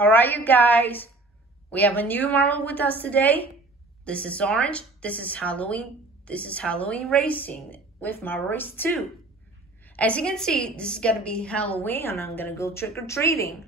All right, you guys, we have a new marble with us today. This is orange. This is Halloween. This is Halloween Racing with Marble Race 2. As you can see, this is going to be Halloween and I'm going to go trick-or-treating.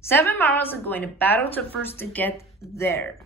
Seven marbles are going to battle to first to get there.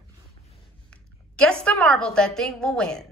Guess the marble that think will win.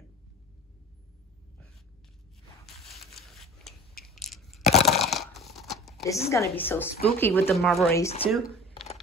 This is going to be so spooky with the marble race too.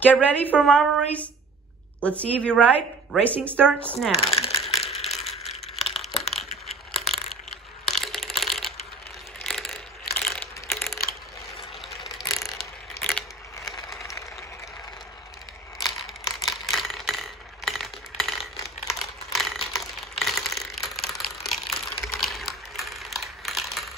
Get ready for race. Let's see if you're right. Racing starts now.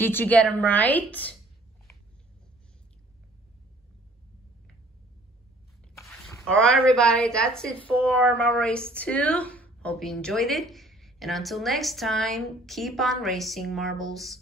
Did you get them right? All right, everybody, that's it for my race two. Hope you enjoyed it. And until next time, keep on racing marbles.